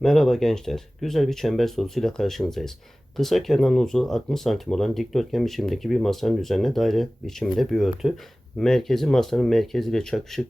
Merhaba gençler. Güzel bir çember sorusuyla karşınızdayız. Kısa kenar uzunluğu 60 santim olan dikdörtgen biçimdeki bir masanın üzerine daire biçimde bir örtü. Merkezi masanın merkeziyle çakışık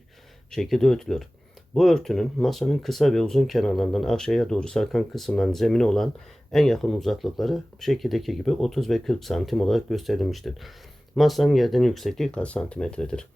şekilde örtülüyor. Bu örtünün masanın kısa ve uzun kenarlarından aşağıya doğru sarkan kısımdan zemine olan en yakın uzaklıkları şekildeki gibi 30 ve 40 santim olarak gösterilmiştir. Masanın yerden yüksekliği kaç santimetredir?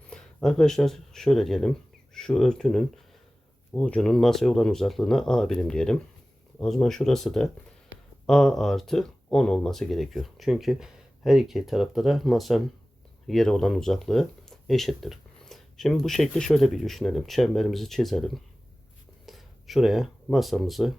Arkadaşlar şöyle diyelim. Şu örtünün ucunun masaya olan uzaklığına A birim diyelim. O zaman şurası da A artı 10 olması gerekiyor. Çünkü her iki tarafta da masanın yere olan uzaklığı eşittir. Şimdi bu şekli şöyle bir düşünelim. Çemberimizi çizelim. Şuraya masamızı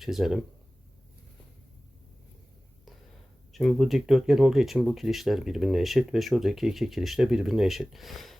çizelim. Şimdi bu dikdörtgen olduğu için bu kirişler birbirine eşit ve şuradaki iki kiriş de birbirine eşit.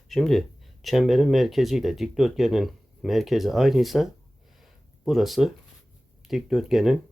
Şimdi çemberin merkeziyle dikdörtgenin merkezi aynıysa burası dikdörtgenin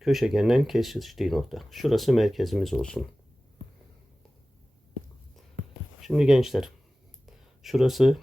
köşegenden kesiştiği nokta. Şurası merkezimiz olsun. Şimdi gençler şurası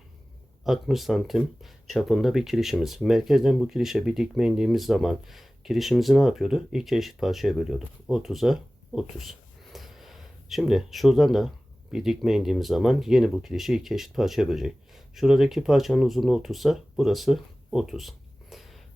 60 santim çapında bir kirişimiz. Merkezden bu kirişe bir dikme indiğimiz zaman kirişimizi ne yapıyordu? İki eşit parçaya bölüyordu. 30'a 30. Şimdi şuradan da bir dikme indiğimiz zaman yeni bu kirişi iki eşit parçaya bölecek. Şuradaki parçanın uzunluğu 30 ise burası 30.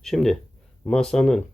Şimdi masanın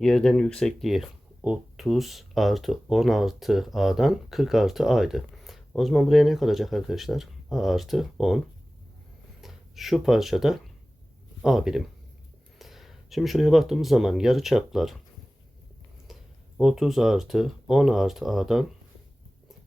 yerden yüksekliği 30 artı 16 A'dan 40 artı A'ydı. O zaman buraya ne kalacak arkadaşlar? A artı 10. Şu parçada A birim. Şimdi şuraya baktığımız zaman yarı çaplar 30 artı 10 artı A'dan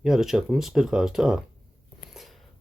yarı çapımız 40 artı A.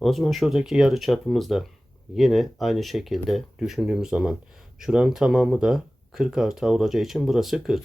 O zaman şuradaki yarı çapımız da yine aynı şekilde düşündüğümüz zaman şuranın tamamı da 40 artı A olacağı için burası 40.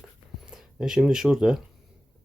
E şimdi şurada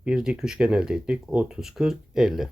bir dik üçgen elde ettik. 30, 40, 50.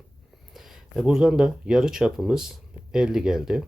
E buradan da yarı çapımız 50 geldi.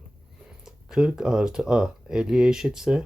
40 artı A 50'ye eşitse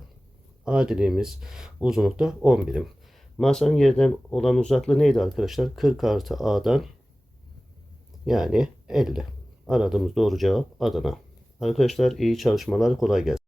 A dilimimiz uzunlukta 10 birim. Masanın yerden olan uzaklığı neydi arkadaşlar? 40 artı A'dan yani 50. Aradığımız doğru cevap Adana. Arkadaşlar iyi çalışmalar kolay gelsin.